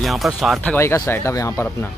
यहाँ पर सार्थक भाई का सेटअप यहाँ पर अपना।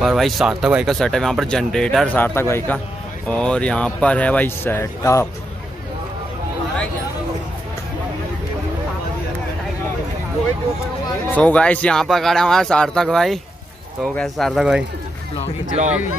पर भाई सार्थक भाई का सेटअप यहाँ पर जनरेटर सार्थक भाई का। और यहाँ पर है भाई सेटअप सो गाइस यहाँ पर खड़ा हमारा सार्थक भाई। तो कैसे सार्थक भाई।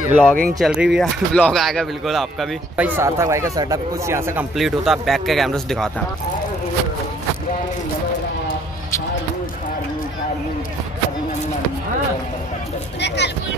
ब्लॉगिंग चल रही भी है ब्लॉग आएगा बिल्कुल आपका भी। भाई, सार्थक भाई का सेटअप कुछ यहाँ से कंप्लीट होता है। बैक के कैमरे से दिखाते हैं।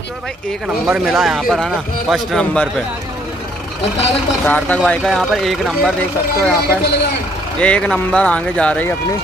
तो भाई एक नंबर मिला यहाँ पर है ना? फ़र्स्ट नंबर पे। सार्थक भाई का यहाँ पर एक नंबर देख सकते हो यहाँ पर। ये एक नंबर आगे जा रही है अपनी।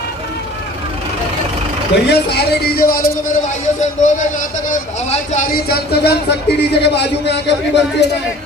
भैया सारे डीजे वालों को मेरे भाइयों से अनुरोध है जहाँ तक आवाज़ जा रही है जल्द से शक्ति डीजे के बाजू में आके अपनी बर्फ़ी लगाए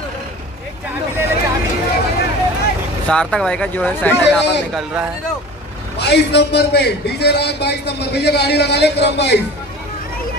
सार्थक भाई का जो है सेटअप यहाँ पर निकल रहा है। बाईस नंबर पे डीजे राग बाईस नंबर। भैया गाड़ी लगा ले क्रम बाईस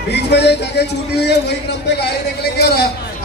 बीच में जो जगह छूटी हुई है वही क्रम पे गाड़ी निकलेंगे और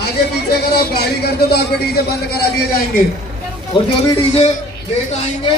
आगे पीछे अगर आप गाड़ी करते तो आपके डीजे बंद करा दिए जाएँगे। और जो भी डीजे लेट आएँगे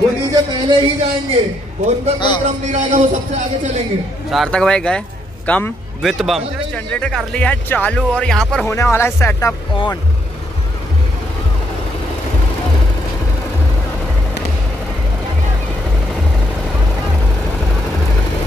वो डीजे पहले ही जाएँगे। और उनका कोई क्रम नहीं रहेगा वो सबसे आगे चलेंगे। सार्थक भाई गए। कम विथ बम जनरेटर कर लिया है चालू और यहाँ पर होने वाला है सेटअप ऑन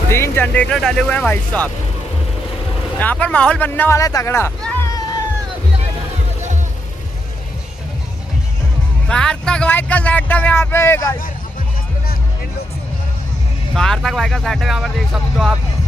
तीन जनरेटर डाले हुए हैं भाई साहब। यहाँ पर माहौल बनने वाला है तगड़ा सार्थक भाई का सेटअप यहाँ पे। सार्थक भाई का सेटअप यहाँ पर देख सकते हो आप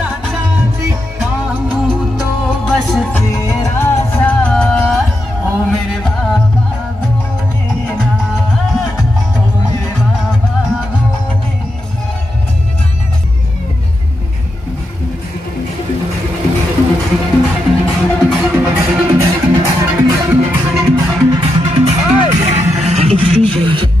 It's DJ.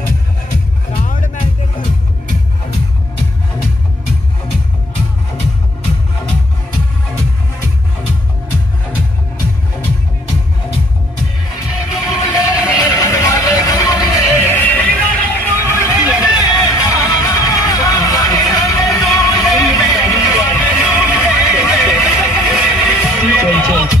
Whoa.